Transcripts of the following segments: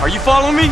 Are you following me?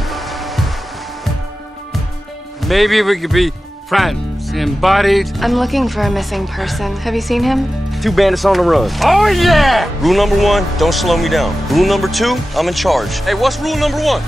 Maybe we could be friends, embodied. I'm looking for a missing person. Have you seen him? Two bandits on the run. Oh, yeah! Rule number one, don't slow me down. Rule number two, I'm in charge. Hey, what's rule number one?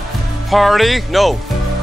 Party. No.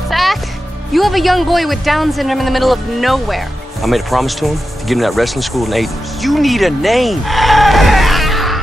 Zak, you have a young boy with Down syndrome in the middle of nowhere. I made a promise to him to give him that wrestling school in Ayden. You need a name.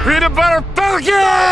Peanut butter falcon!